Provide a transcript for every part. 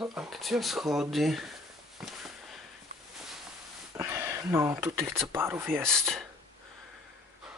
To akcja schody. No, tu tych coparów jest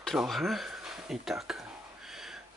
trochę. I tak.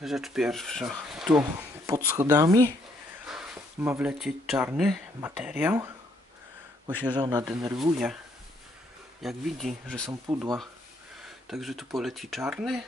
Rzecz pierwsza. Tu pod schodami ma wlecieć czarny materiał, bo się żona denerwuje, jak widzi, że są pudła. Także tu poleci czarny,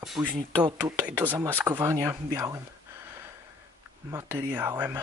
a później to tutaj do zamaskowania białym materiałem.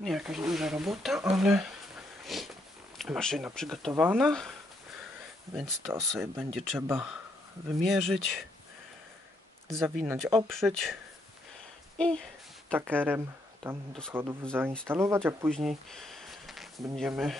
Nie jakaś duża robota, ale maszyna przygotowana, więc to sobie będzie trzeba wymierzyć, zawinąć, oprzeć i takerem tam do schodów zainstalować, a później będziemy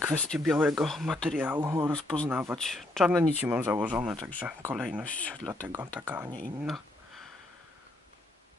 kwestię białego materiału rozpoznawać. Czarne nici mam założone, także kolejność dlatego taka, a nie inna.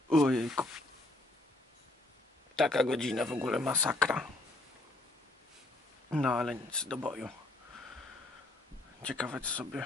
Ojejku. Taka godzina w ogóle masakra. No ale nic, do boju. Ciekawe co sobie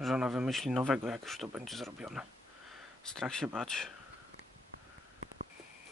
żona wymyśli nowego, jak już to będzie zrobione. Strach się bać.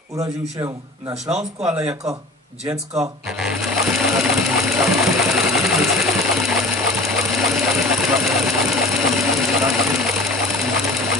Urodził się na Śląsku, ale jako dziecko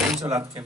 pięciolatkiem,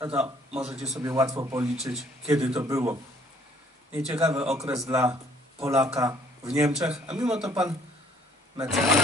no to możecie sobie łatwo policzyć, kiedy to było. Nieciekawy okres dla Polaka w Niemczech, a mimo to pan mecenas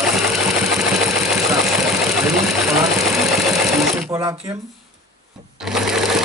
zawsze był Polakiem, się Polakiem.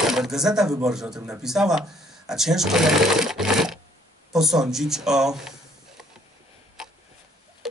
Nawet Gazeta Wyborcza o tym napisała, a ciężko posądzić o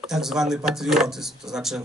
tak zwany patriotyzm, to znaczy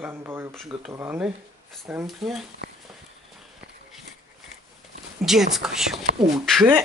Plan boju przygotowany wstępnie. Dziecko się uczy.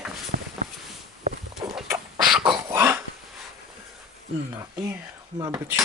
Szkoła. No i ma być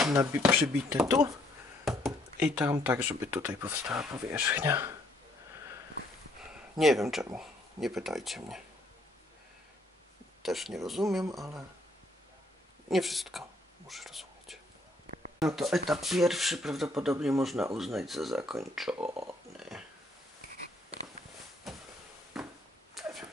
przybite tu i tam, tak żeby tutaj powstała powierzchnia. Nie wiem czemu. Nie pytajcie mnie. Też nie rozumiem, ale nie wszystko muszę rozumieć. No to etap pierwszy prawdopodobnie można uznać za zakończony. Wiem.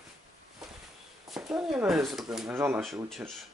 No nie no jest zrobione, żona się ucieszy.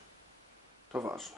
To ważne.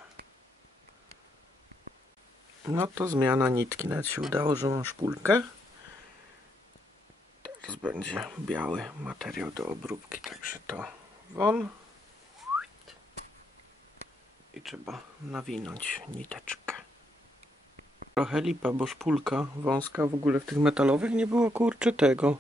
No to zmiana nitki, nawet się udało, że mam szpulkę. Teraz będzie biały materiał do obróbki, także to won. I trzeba nawinąć niteczkę. Trochę lipa, bo szpulka wąska w ogóle w tych metalowych nie było kurczę tego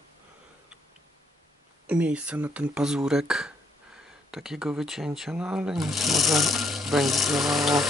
miejsca na ten pazurek takiego wycięcia, no ale nic, może będzie działało.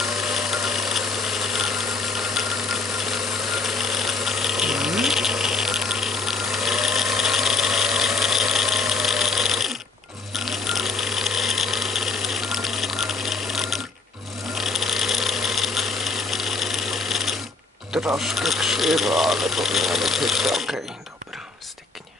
Troszkę krzywo, ale powinno być jeszcze ok. Dobra, styknie.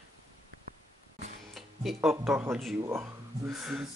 I o to chodziło.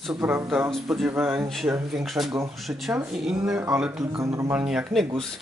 Co prawda spodziewałem się większego szycia i inne, ale tylko normalnie jak nygus.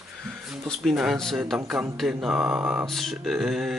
Pospinałem sobie tam kanty na zszy,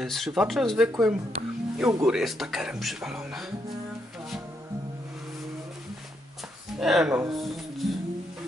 yy, zszywaczem zwykłym i u góry jest takerem przywalone. Nie no,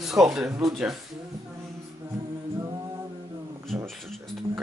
schody, ludzie. Także myślę, że jest ok.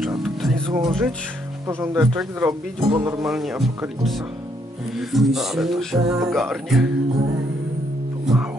Trzeba tutaj złożyć, porządeczek zrobić, bo normalnie apokalipsa. No ale to się ogarnie. Pomału.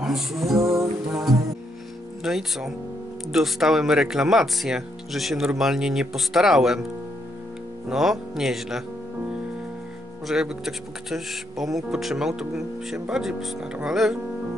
No i co? Dostałem reklamację, że się normalnie nie postarałem. No, nieźle. Może jakby ktoś, ktoś pomógł, potrzymał, to bym się bardziej postarał, ale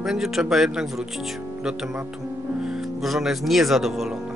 będzie trzeba jednak wrócić do tematu. Bo żona jest niezadowolona.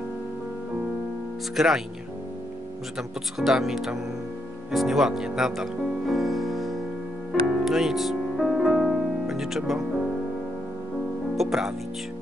Skrajnie. Że tam pod schodami tam jest nieładnie, nadal. No nic. Będzie trzeba poprawić.